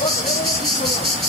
Todos eles